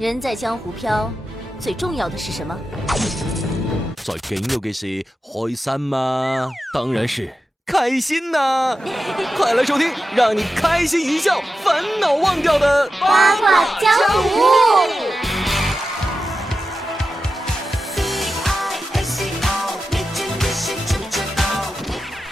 人在江湖飘，最重要的是什么？最紧要嘅是开心吗？当然是开心呐！快来收听，让你开心一笑，烦恼忘掉的八卦江湖。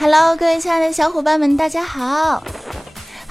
Hello，各位亲爱的小伙伴们，大家好！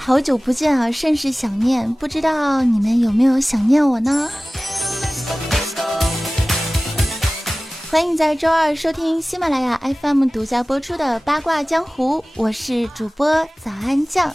好久不见啊，甚是想念。不知道你们有没有想念我呢？欢迎在周二收听喜马拉雅 FM 独家播出的《八卦江湖》，我是主播早安酱。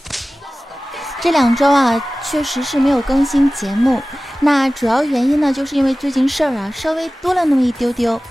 这两周啊，确实是没有更新节目。那主要原因呢，就是因为最近事儿啊，稍微多了那么一丢丢。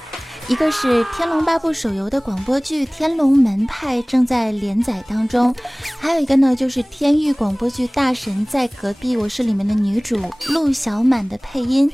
一个是《天龙八部》手游的广播剧《天龙门派》正在连载当中，还有一个呢，就是天域广播剧《大神在隔壁》，我是里面的女主陆小满的配音。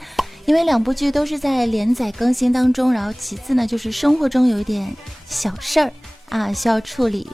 因为两部剧都是在连载更新当中，然后其次呢，就是生活中有一点小事儿啊需要处理，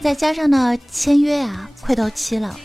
再加上呢签约呀快到期了，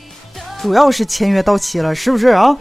主要是签约到期了，是不是啊？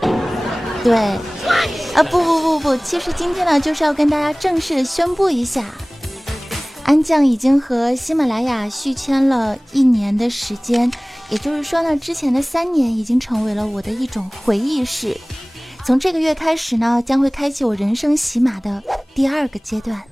对，啊不不不不，其实今天呢就是要跟大家正式的宣布一下，安酱已经和喜马拉雅续签了一年的时间，也就是说呢，之前的三年已经成为了我的一种回忆式。从这个月开始呢，将会开启我人生喜马的第二个阶段。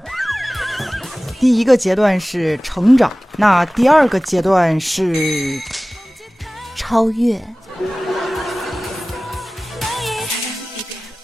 第一个阶段是成长，那第二个阶段是超越。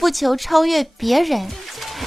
不求超越别人，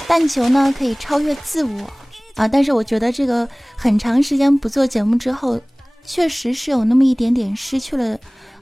但求呢可以超越自我啊！但是我觉得这个很长时间不做节目之后，确实是有那么一点点失去了，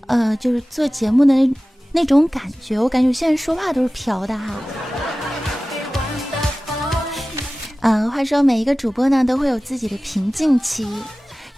呃，就是做节目的那。那种感觉，我感觉现在说话都是飘的哈。嗯，话说每一个主播呢都会有自己的瓶颈期，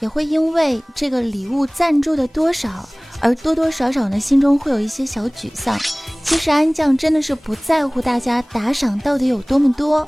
也会因为这个礼物赞助的多少而多多少少呢心中会有一些小沮丧。其实安酱真的是不在乎大家打赏到底有多么多，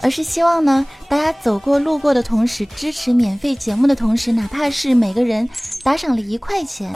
而是希望呢大家走过路过的同时支持免费节目的同时，哪怕是每个人打赏了一块钱，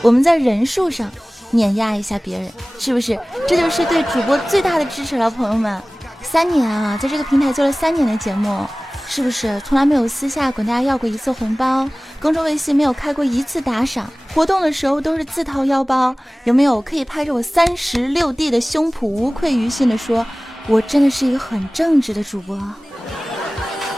我们在人数上。碾压一下别人，是不是？这就是对主播最大的支持了，朋友们。三年啊，在这个平台做了三年的节目，是不是？从来没有私下管大家要过一次红包，公众微信没有开过一次打赏，活动的时候都是自掏腰包，有没有？可以拍着我三十六 D 的胸脯，无愧于心的说，我真的是一个很正直的主播，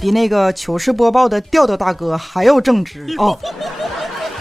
比那个糗事播报的调调大哥还要正直 哦。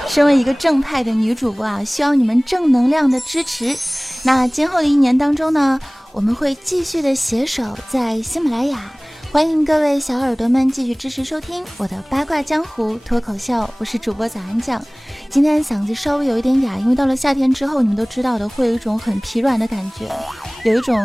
身为一个正派的女主播啊，需要你们正能量的支持。那今后的一年当中呢，我们会继续的携手在喜马拉雅，欢迎各位小耳朵们继续支持收听我的八卦江湖脱口秀。我是主播早安酱，今天嗓子稍微有一点哑，因为到了夏天之后，你们都知道的，会有一种很疲软的感觉，有一种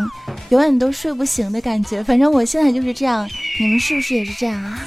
永远都睡不醒的感觉。反正我现在就是这样，你们是不是也是这样啊？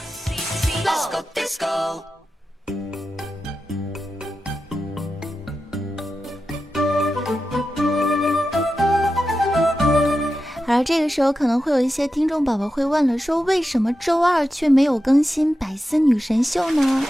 这个时候可能会有一些听众宝宝会问了，说为什么周二却没有更新百思女神秀呢？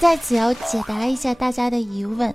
在此要解答一下大家的疑问。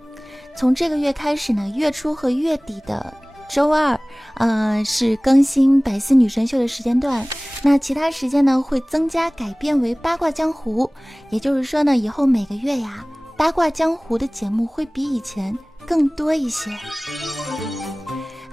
从这个月开始呢，月初和月底的周二，呃，是更新百思女神秀的时间段。那其他时间呢，会增加改变为八卦江湖。也就是说呢，以后每个月呀，八卦江湖的节目会比以前更多一些。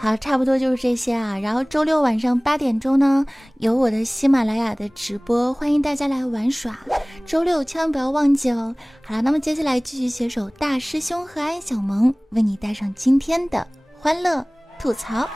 好，差不多就是这些啊。然后周六晚上八点钟呢，有我的喜马拉雅的直播，欢迎大家来玩耍。周六千万不要忘记哦。好了，那么接下来继续携手大师兄和安小萌，为你带上今天的欢乐吐槽。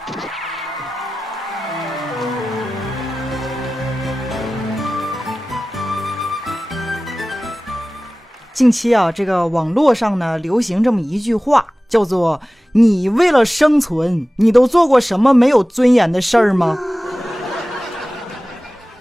近期啊，这个网络上呢流行这么一句话，叫做。你为了生存，你都做过什么没有尊严的事儿吗？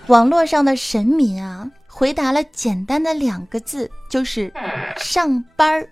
网络上的神民啊，回答了简单的两个字，就是上班儿。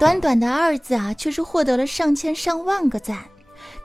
短短的二字啊，却是获得了上千上万个赞。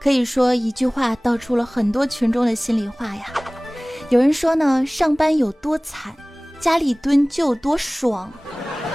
可以说一句话道出了很多群众的心里话呀。有人说呢，上班有多惨，家里蹲就有多爽。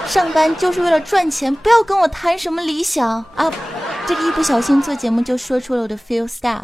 上班就是为了赚钱，不要跟我谈什么理想啊。这个一不小心做节目就说出了我的 feel star。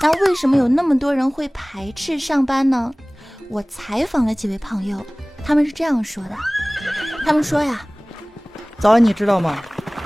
那为什么有那么多人会排斥上班呢？我采访了几位朋友，他们是这样说的：他们说呀，早安，你知道吗？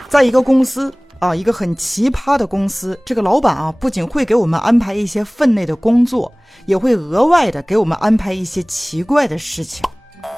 在一个公司啊，一个很奇葩的公司，这个老板啊，不仅会给我们安排一些分内的工作，也会额外的给我们安排一些奇怪的事情。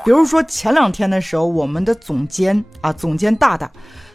比如说前两天的时候，我们的总监啊，总监大大，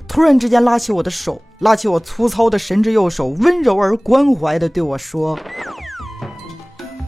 突然之间拉起我的手，拉起我粗糙的神之右手，温柔而关怀的对我说：“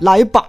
来吧，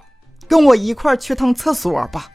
跟我一块儿去趟厕所吧，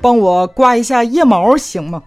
帮我刮一下腋毛，行吗？”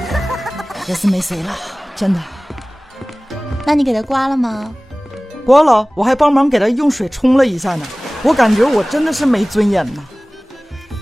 也是没谁了，真的。那你给他刮了吗？刮了，我还帮忙给他用水冲了一下呢。我感觉我真的是没尊严呐。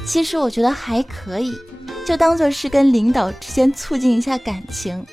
其实我觉得还可以，就当做是跟领导之间促进一下感情。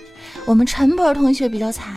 我们陈博同学比较惨，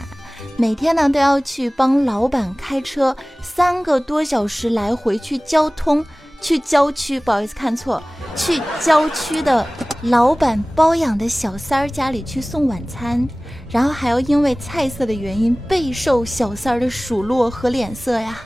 每天呢都要去帮老板开车三个多小时来回去交通，去郊区，不好意思看错，去郊区的老板包养的小三儿家里去送晚餐，然后还要因为菜色的原因备受小三儿的数落和脸色呀。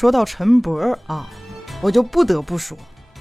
说到陈博啊，我就不得不说，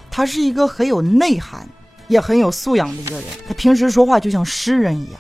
他是一个很有内涵，也很有素养的一个人。他平时说话就像诗人一样，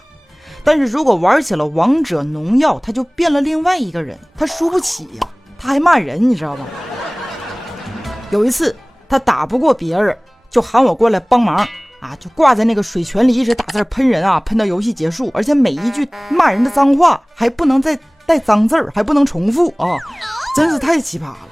但是如果玩起了王者农药，他就变了另外一个人。他输不起呀，他还骂人，你知道吧？有一次他打不过别人，就喊我过来帮忙啊，就挂在那个水泉里一直打字喷人啊，喷到游戏结束，而且每一句骂人的脏话还不能再带脏字，还不能重复啊，真是太奇葩了。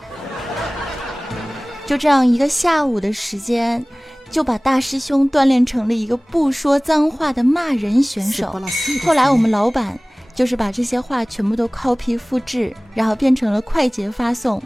就这样一个下午的时间，就把大师兄锻炼成了一个不说脏话的骂人选手。后来我们老板就是把这些话全部都 copy 复制，然后变成了快捷发送。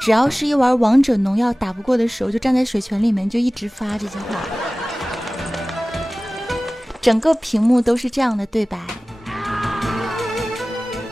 只要是一玩王者农药打不过的时候，就站在水泉里面就一直发这些话，整个屏幕都是这样的对白。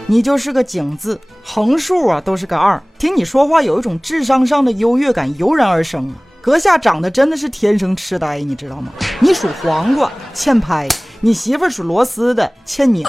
你就是个井字，横竖啊都是个二。听你说话有一种智商上的优越感油然而生啊！阁下长得真的是天生痴呆，你知道吗？你属黄瓜，欠拍；你媳妇属螺丝的，欠拧。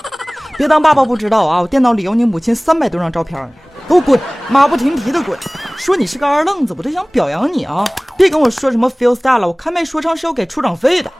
别当爸爸不知道啊！我电脑里有你母亲三百多张照片，给我滚！马不停蹄的滚！说你是个二愣子，我都想表扬你啊！别跟我说什么 feel star 了，我看麦说唱是要给出场费的。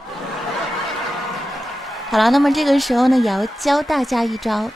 好了，那么这个时候呢，也要教大家一招。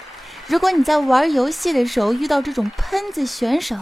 如果你在玩游戏的时候遇到这种喷子选手，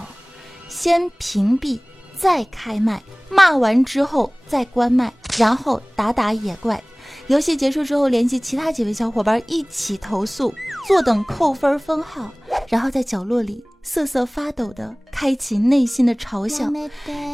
先屏蔽，再开麦，骂完之后再关麦，然后打打野怪。游戏结束之后，联系其他几位小伙伴一起投诉，坐等扣分封号，然后在角落里瑟瑟发抖的开启内心的嘲笑。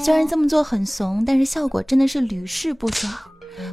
虽然这么做很怂，但是效果真的是屡试不爽。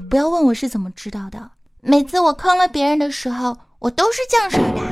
不要问我是怎么知道的，每次我坑了别人的时候，我都是这样式的。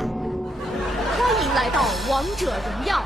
来到王者荣耀，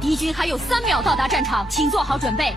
敌军还有三秒到达战场，请做好准备，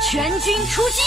全军出击！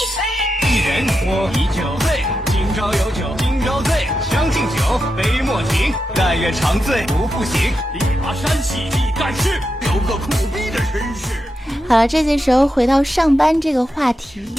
一人我饮酒醉，今朝有酒今朝醉，将进酒，杯莫停，但愿长醉不复醒。力拔山气一干事，有个苦逼的身世。好了，这些时候回到上班这个话题。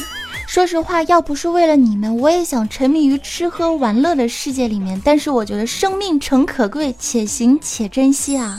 说实话，要不是为了你们，我也想沉迷于吃喝玩乐的世界里面。但是我觉得生命诚可贵，且行且珍惜啊！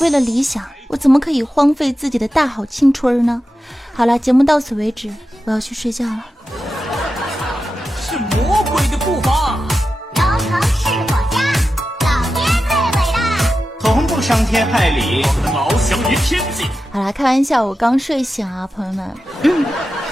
为了理想，我怎么可以荒废自己的大好青春呢？好了，节目到此为止，我要去睡觉了。是魔鬼的步伐，是我家，老爹最伟大，从不伤天害理，我的翱翔于天际。好了，开玩笑，我刚睡醒啊，朋友们。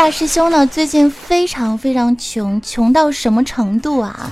大师兄呢？最近非常非常穷，穷到什么程度啊？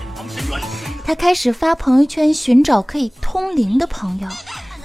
他开始发朋友圈寻找可以通灵的朋友。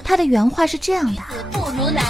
他的原话是这样的：不如难。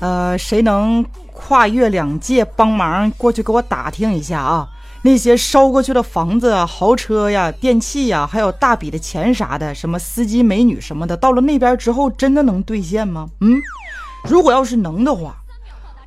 呃，谁能跨越两界帮忙过去给我打听一下啊？那些烧过去的房子啊、豪车呀、电器呀，还有大笔的钱啥的，什么司机、美女什么的，到了那边之后真的能兑现吗？嗯，如果要是能的话。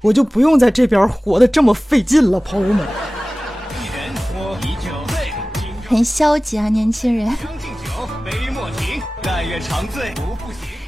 我就不用在这边活得这么费劲了，朋友们。很消极啊，年轻人。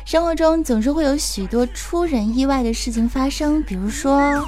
生活中总是会有许多出人意外的事情发生，比如说，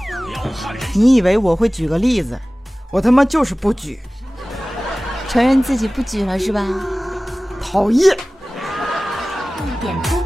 你以为我会举个例子？我他妈就是不举。承认自己不举了是吧？讨厌。一点出，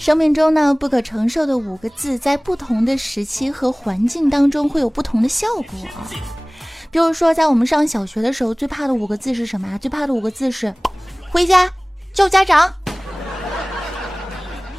生命中呢，不可承受的五个字，在不同的时期和环境当中会有不同的效果。比如说，在我们上小学的时候，最怕的五个字是什么呀？最怕的五个字是回家叫家长。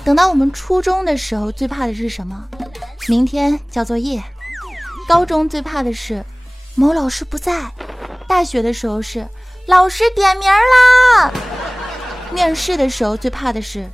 等到我们初中的时候，最怕的是什么？明天交作业。高中最怕的是某老师不在。大学的时候是老师点名啦。面试的时候最怕的是。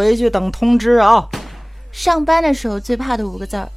回去等通知啊！上班的时候最怕的五个字儿，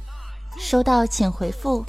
收到请回复。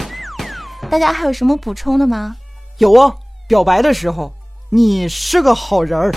大家还有什么补充的吗？有啊，表白的时候，你是个好人儿。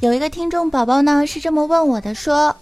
有一个听众宝宝呢，是这么问我的，说：“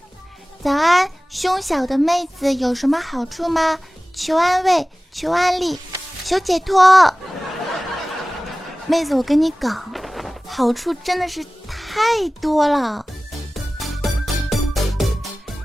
早安。”胸小的妹子有什么好处吗？求安慰，求安利，求解脱。妹子，我跟你讲，好处真的是太多了。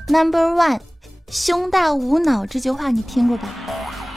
Number one，胸大无脑这句话你听过吧？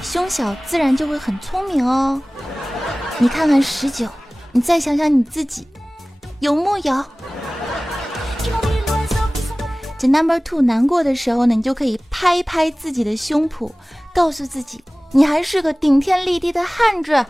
胸小自然就会很聪明哦。你看看十九，你再想想你自己，有木有？这 number two 难过的时候呢，你就可以拍拍自己的胸脯，告诉自己你还是个顶天立地的汉子。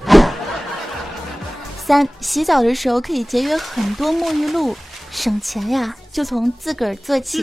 三洗澡的时候可以节约很多沐浴露，省钱呀，就从自个儿做起。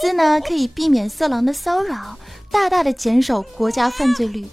四呢可以避免色狼的骚扰，大大的减少国家犯罪率。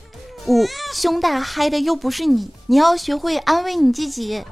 五胸大嗨的又不是你，你要学会安慰你自己。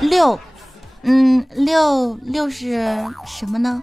六。嗯，六六是什么呢？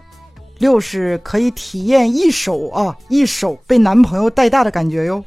六是可以体验一手啊，一手被男朋友带大的感觉哟。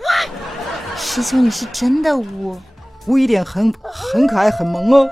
师兄，你是真的污，污一点很很可爱，很萌哦。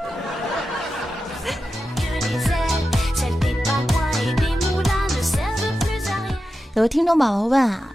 有个听众宝宝问啊，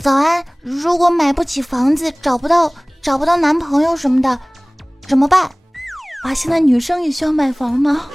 早安，如果买不起房子，找不到找不到男朋友什么的，怎么办？啊，现在女生也需要买房吗？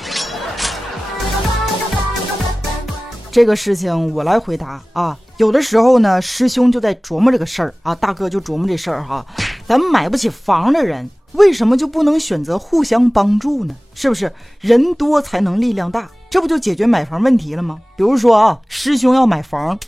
这个事情我来回答啊。有的时候呢，师兄就在琢磨这个事儿啊，大哥就琢磨这事儿哈。咱们买不起房的人，为什么就不能选择互相帮助呢？是不是人多才能力量大？这不就解决买房问题了吗？比如说啊，师兄要买房，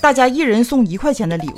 大家一人送一块钱的礼物，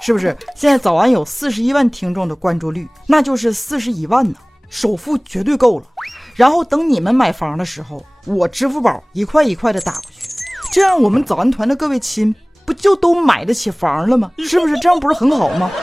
是不是？现在早安有四十一万听众的关注率，那就是四十一万呢。首付绝对够了，然后等你们买房的时候，我支付宝一块一块的打过去，这样我们早安团的各位亲不就都买得起房了吗？是不是这样不是很好吗？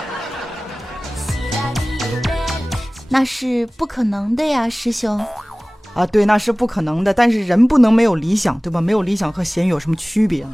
那是不可能的呀，师兄。啊，对，那是不可能的。但是人不能没有理想，对吧？没有理想和咸鱼有什么区别呢？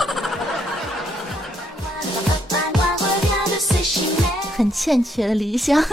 很欠缺的理想。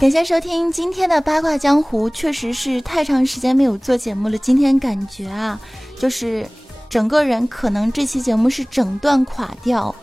感谢收听今天的八卦江湖，确实是太长时间没有做节目了。今天感觉啊，就是整个人可能这期节目是整段垮掉，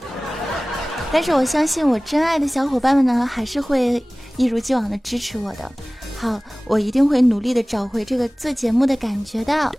但是我相信我真爱的小伙伴们呢，还是会一如既往的支持我的。好，我一定会努力的找回这个做节目的感觉的。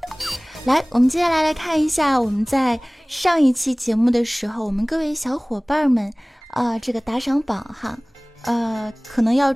来，我们接下来来看一下我们在上一期节目的时候，我们各位小伙伴们啊，这个打赏榜哈，呃，可能要。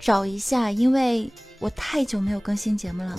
找一下，因为我太久没有更新节目了。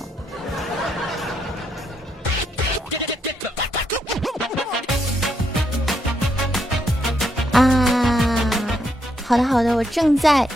啊，好的好的，我正在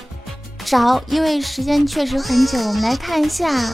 找，因为时间确实很久。我们来看一下，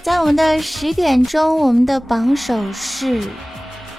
在我们的十点钟，我们的榜首是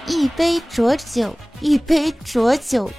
一杯浊酒，一杯浊酒。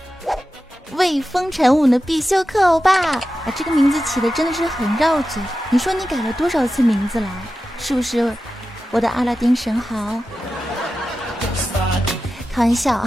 为风尘，我们的必修课欧巴啊，这个名字起的真的是很绕嘴。你说你改了多少次名字了？是不是我的阿拉丁神豪？开玩笑。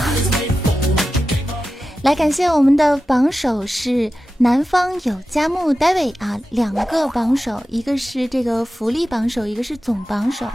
来感谢我们的榜首是南方有佳木 David 啊，两个榜首，一个是这个福利榜首，一个是总榜首，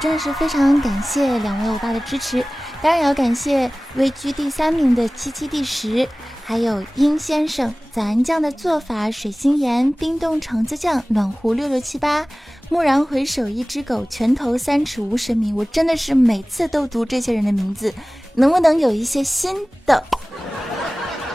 真的是非常感谢两位欧巴的支持，当然也要感谢位居第三名的七七第十，还有殷先生、咱酱的做法、水星盐、冰冻橙子酱、暖壶六六七八、蓦然回首一只狗、拳头三尺无神明，我真的是每次都读这些人的名字，能不能有一些新的？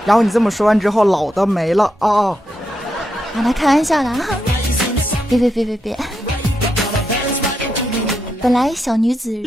然后你这么说完之后，老的没了啊！啊，那开玩笑的啊！别别别别别！本来小女子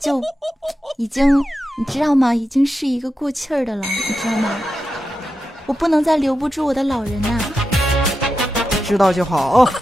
就已经，你知道吗？已经是一个过气儿的了，你知道吗？我不能再留不住我的老人呐！知道就好啊。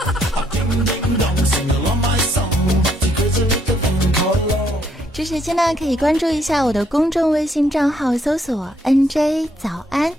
这时间呢，可以关注一下我的公众微信账号，搜索 “nj 早安”。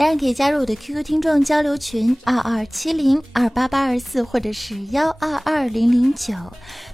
当然可以加入我的 QQ 听众交流群二二七零二八八二四，或者是幺二二零零九。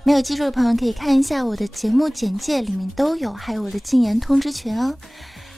没有记住的朋友可以看一下我的节目简介，里面都有，还有我的禁言通知群哦。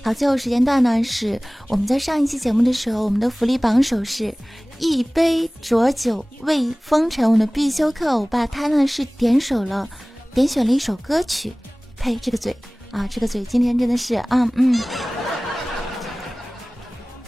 好，最后时间段呢是我们在上一期节目的时候，我们的福利榜首是一杯浊酒慰风尘，我们的必修课欧巴他呢是点首了，点选了一首歌曲。呸，这个嘴啊，这个嘴今天真的是啊嗯。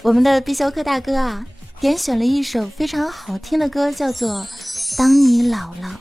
我们的必修课大哥啊，点选了一首非常好听的歌，叫做《当你老了》。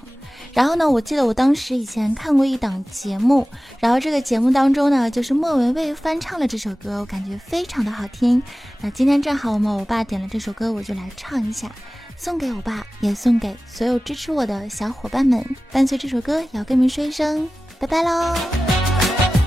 然后呢，我记得我当时以前看过一档节目，然后这个节目当中呢，就是莫文蔚翻唱了这首歌，我感觉非常的好听。那今天正好我们欧巴点了这首歌，我就来唱一下，送给欧巴，也送给所有支持我的小伙伴们。伴随这首歌，也要跟你们说一声拜拜喽。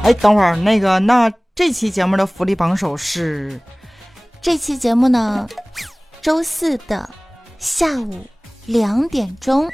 哎，等会儿那个，那这期节目的福利榜首是？这期节目呢，周四的下午两点钟，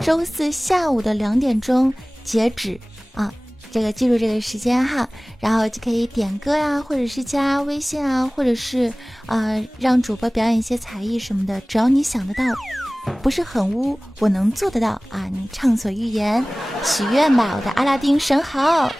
周四下午的两点钟截止啊，这个记住这个时间哈，然后就可以点歌呀，或者是加微信啊，或者是啊让主播表演一些才艺什么的，只要你想得到，不是很污，我能做得到啊，你畅所欲言，许愿吧，我的阿拉丁神豪。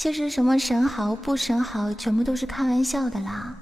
其实什么神豪不神豪，全部都是开玩笑的啦。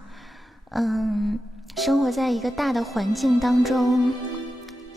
嗯，生活在一个大的环境当中，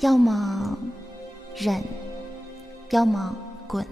要么忍，要么滚。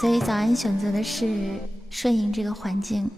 所以早安选择的是顺应这个环境，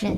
忍。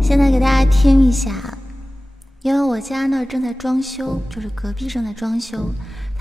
现在给大家听一下，因为我家呢正在装修，就是隔壁正在装修。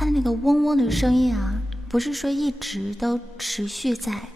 它那个嗡嗡的声音啊，不是说一直都持续在，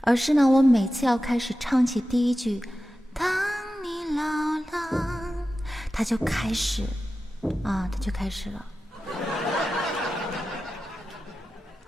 而是呢，我每次要开始唱起第一句“当你老了”，它就开始，啊，它就开始了。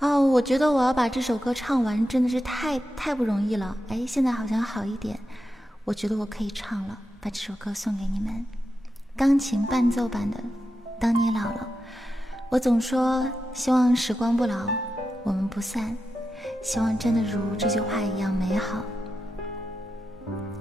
哦，我觉得我要把这首歌唱完真的是太太不容易了。哎，现在好像好一点，我觉得我可以唱了，把这首歌送给你们，钢琴伴奏版的《当你老了》。我总说希望时光不老，我们不散。希望真的如这句话一样美好。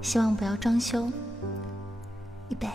希望不要装修。预备，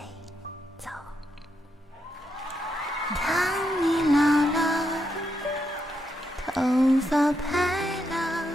走。当你老了，头发白了，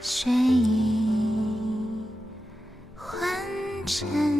睡意昏沉。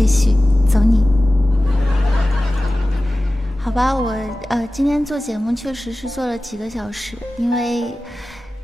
继续。走你，好吧，我呃今天做节目确实是做了几个小时，因为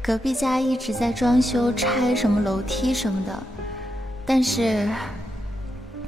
隔壁家一直在装修拆什么楼梯什么的，但是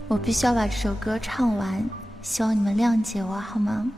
我必须要把这首歌唱完，希望你们谅解我好吗？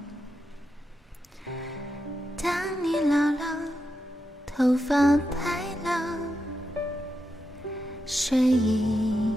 当你老了，头发白了，睡意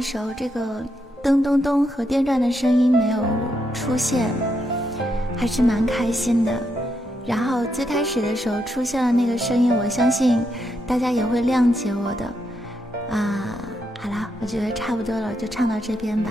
的时候，这个噔咚咚和电钻的声音没有出现，还是蛮开心的。然后最开始的时候出现了那个声音，我相信大家也会谅解我的。啊，好了，我觉得差不多了，就唱到这边吧。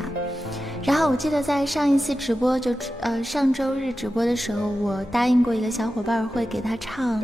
然后我记得在上一次直播，就呃上周日直播的时候，我答应过一个小伙伴会给他唱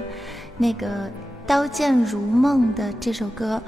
那个《刀剑如梦》的这首歌。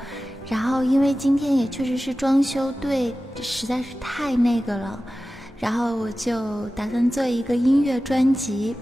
然后因为今天也确实是装修队，实在是太那个了，然后我就打算做一个音乐专辑。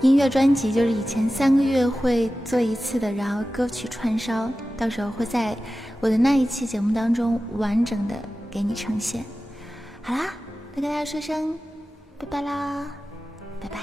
音乐专辑就是以前三个月会做一次的，然后歌曲串烧，到时候会在我的那一期节目当中完整的给你呈现。好啦，那跟大家说声拜拜啦。拜拜